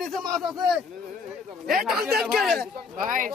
নিচে মাছ আছে? এ টান দেন কে?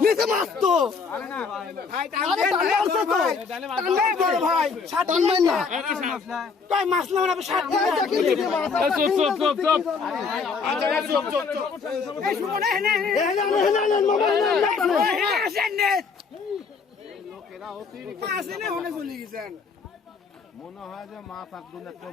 নিচে মাছ তো। আরে টান মারছে তো। টান দেন বড় ভাই। টান মার না। তাই মাছ না না সাত দিন দেখেন নিচে মাছ আছে। চুপ চুপ চুপ চুপ। এই শুনো না হেনে হেনে হেনে হেনে মোবাইল না না আসেন নে। মাছ এনে হনে চলে গেছেন। মনে হয় যে মাছ আর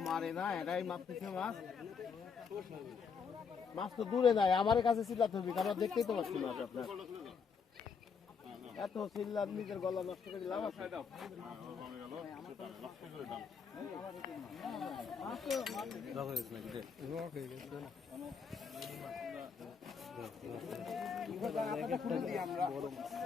মারে না এটাই মারতেছে মাছ। মাছ তো দূরে নাই আমার কাছে চিল্লাতে হবে আমরা দেখতেই তো পাচ্ছি মাছ আপনার। এত চিল্লার নিজের গলা নষ্ট করে লাভ আছে?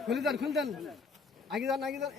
খুলে দেন খুলে দেন। আগে যান আগে যান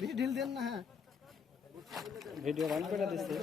বেশি ঢিল দেন না হ্যাঁ। ভিডিও রান করে দিচ্ছে।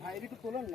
ভাই একটু তোলেন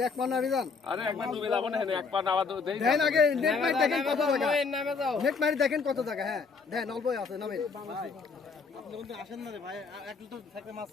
এক এক দেখেন কত টাকা নেট দেখেন কত টাকা হ্যাঁ। দেখেন অল্পই আছে নামেন আসেন না রে ভাই একটু তো থাকতে মাছ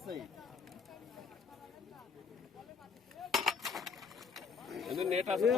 নেট আছে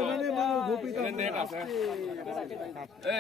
তো নেট আছে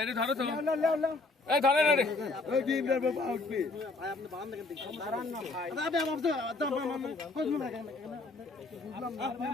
এই ধরো তো এই ধরে না রে এই,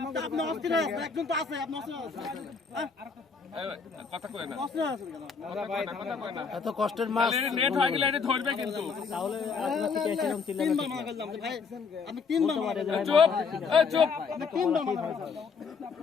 কথা কই না কথা কই না, কথা কই না এত কষ্টের মাছ। নেট হয়ে গেলে এটি ধরবে কিন্তু। এই চুপ এই চুপ।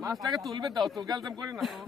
মাছটাকে তুলবে দাও তো গেলতাম করি না তো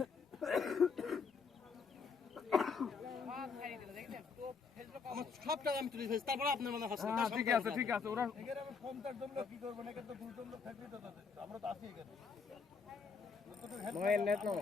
হ্যাঁ, ঠিক আছে ঠিক আছে ওরা কাতল না না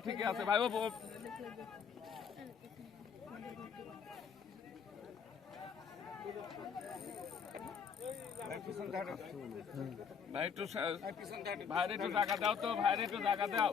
ঠিক আছে, ভাই, ও- ভাই, একটু ভাইরে একটু জায়গা দাও তো, ভাইরে একটু জায়গা দাও।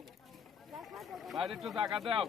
ভাইরে একটু জায়গা দাও।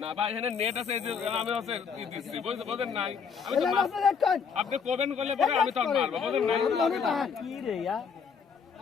না ভাই এখানে নেট আছে এই যে আমি আছে ই দিচ্ছি বুঝতে বোঝেন নাই আমি তো মাছ- আপনি কবেন করলে পরে আমি তখন মারবো বোঝেন নাই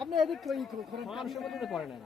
আপনি এদিক কই করেন মানুষের মধ্যে পড়ে না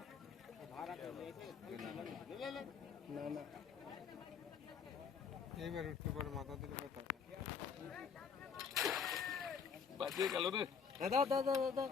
বাঁচিয়ে গেল রে। দাও দাও দাও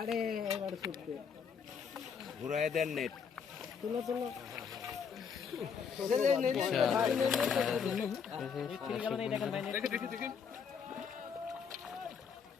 আরে এবারে ছুটবে ঘুরাই দেন নেট তুলো তুলো। দেখে দেখে দেখে।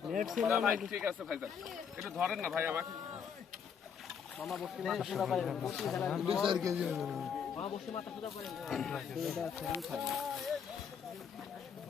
নেট না ভাই ঠিক আছে ভাই যান। একটু ধরেন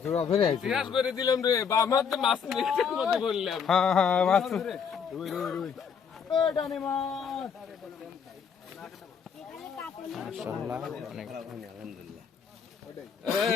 না ভাই আমাকে ইতিহাস করে দিলাম রে বাম হাতে মাছ নেটের মধ্যে বললাম।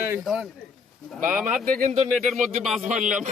এই, বাম হাতে কিন্তু নেটের মধ্যে মাছ ভরলাম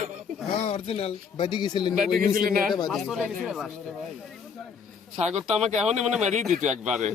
হ্যাঁ অরিজিনাল। বাদি গেছিলেন বাদি গেছিলেন না? সাগর তো আমাকে এখনই মনে মেরেই দিত একবারে।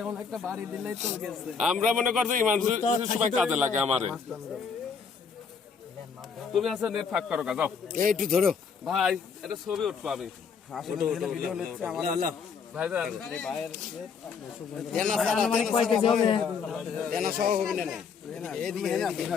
এখন একটা বাড়ি দিলেই তো গেছে আমরা মনে করছি সময় কাজে লাগে আমারে। তুমি আছে নেট ফাঁক করো যাও। এই একটু ধরো। ভাই এটা ছবি উঠবো আমি।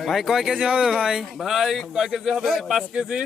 ভাই কয় কেজি হবে ভাই? ভাই কয় কেজি হবে? পাঁচ কেজি।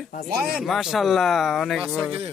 মাশাল্লাহ অনেক বড় কেজি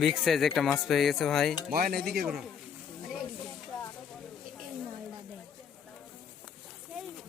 বিগ সাইজ একটা মাছ পেয়ে গেছে ভাই। ময়ন এদিকে করো।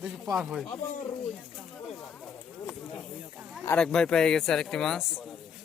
দেখি পার হয়। আরেক ভাই পেয়ে গেছে আরেকটি মাছ।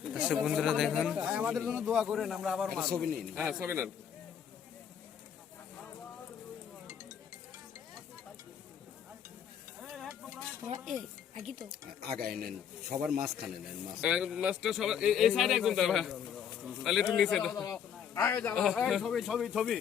দর্শক বন্ধুরা দেখুন। আমাদের জন্য দোয়া করেন আমরা আবার ছবি নিন। হ্যাঁ ছবি নেন। আগায় নেন সবার মাঝখানে নেন মাছ মাছটা সবাই এই- এই সাইডে একদম দাও ভাই তাহলে একটু নিচে দাও আগে যাও, ছবি ছবি ছবি।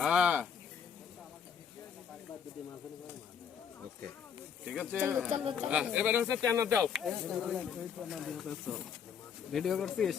হ্যাঁ। ওকে। ঠিক আছে। হ্যাঁ, এবারে হচ্ছে ট্যানার দাও। ভিডিও করছিস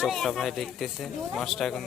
চোখটা ভাই দেখতেছে মাছটা এখন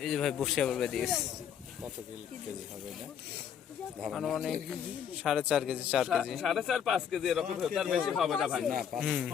এই যে ভাই বসে বলবে দিয়েছে অনেক সাড়ে চার কেজি চার কেজি। সাড়ে চার পাঁচ কেজি এরকম তার বেশি হবে না ভাই। হুম।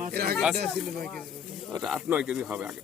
ওটা আট নয় কেজি হবে আগে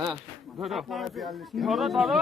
হ্যাঁ। ধরো। ধরো ধরো।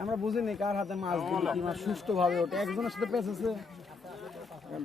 আমরা বুঝিনি কার হাতে মাছ দিল কি মাছ সুস্থ ভাবে ওঠে। একজনের সাথে পেঁচেছে।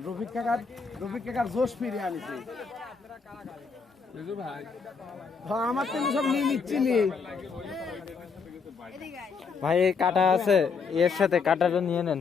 রফিক কাকার রফিক কাকার জোশ ফিরে আনিছে। আমার তো সব নিয়ে নিচ্ছি নি ভাই এই কাটা আছে। এর সাথে কাটাটা নিয়ে নেন।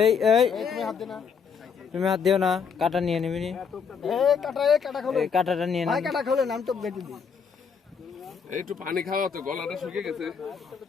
এই এই। তুমি হাত দিও না। কাটা নিয়ে নিবি নি। এ কাটা এ কাটা খোলো। এই কাটাটা নিয়ে কাটা খোলেন আমি তো বেটে দিই। একটু পানি খাওয়া তো গলাটা শুকিয়ে গেছে কাঁচা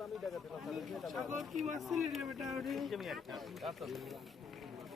তেল ছিল আলু তেল নিছে আমাকে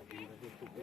একবার দিয়ে দিতে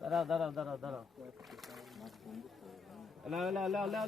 দাঁড়াও দাঁড়াও দাঁড়াও দাঁড়াও। লাও লাও লাও লাও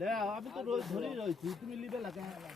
লাও আমি তো রোজ ধরেই রয়েছি, তুমি লিবে লাগে দাঁড়াও।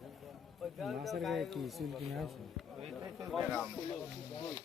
মাছের গায়ে কি সিল কিনে আছে?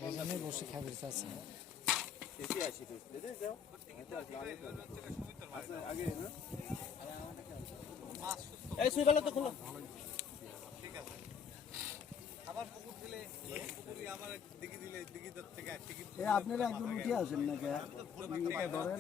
এখানে বসে খাবার চাচ্ছে। দিলে পুকুরি আমার থেকে টিকিট আপনারা একদম উঠে আসেন না। কে ধরেন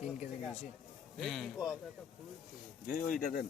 তিন কেজি গেছে যে ওইটা দেন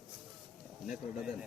নেকড়াটা দেন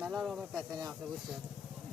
মেলার আমার পেছনে আছে বুঝছেন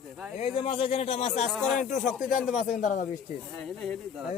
তো এই যে মাছ এখানে মাছ চাষ করেন একটু শক্তি দেন তো মাছ এখানে দাঁড়ানো বৃষ্টি হ্যাঁ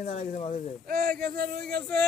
দাঁড়া গেছে মাছ গেছে গেছে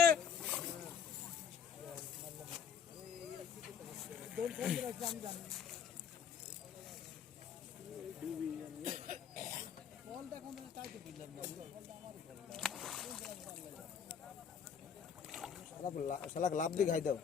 শালা লাভ দিয়ে খাই দাও।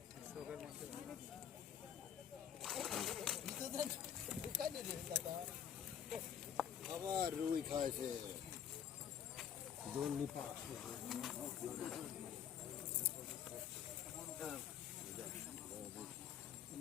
আবার রুই খাইছে।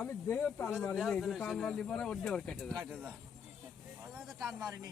আমি দেহে টান মারি টান মারলি পরে ওর দিয়ে ওর কেটে যায়। টান মারিনি।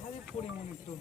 খালি পরিমাণ একটু